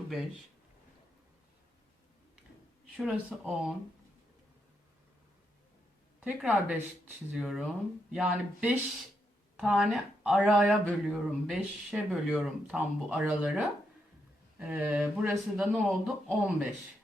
Şu 5. Şurası 10. Tekrar 5 çiziyorum. Yani 5 tane araya bölüyorum. 5'e bölüyorum tam bu araları. Ee, burası da ne oldu? 15.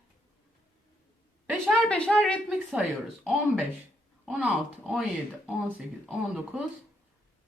Beşer beşer ritmik sayıyoruz. 15, 16, 17, 18, 19,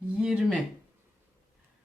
20.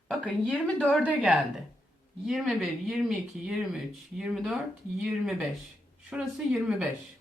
Bakın 24'e geldi. 21, 22, 23, 24, 25. Şurası 25.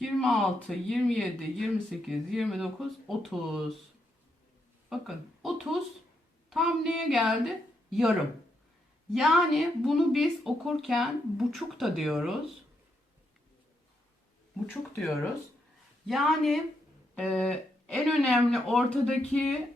26, 27, 28, 29, 30. Bakın 30 tam neye geldi? Yarım. Yani bunu biz okurken buçuk da diyoruz. Buçuk diyoruz. Yani e, en önemli ortadaki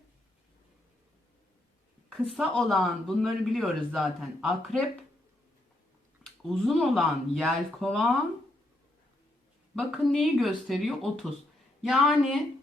kısa olan bunları biliyoruz zaten. Akrep, uzun olan yelkovan. Bakın neyi gösteriyor? 30. Yani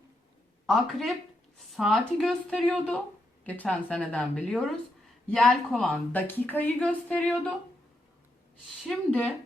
akrep saati gösteriyordu. Geçen seneden biliyoruz. Yelkovan dakikayı gösteriyordu. Şimdi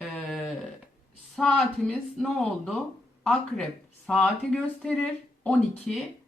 eee, saatimiz ne oldu? Akrep saati gösterir. 12.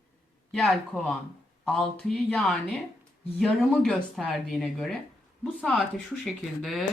Yelkovan 6'yı yani yarımı gösterdiğine göre bu saati şu şekilde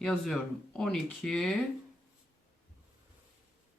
yazıyorum. 12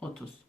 30.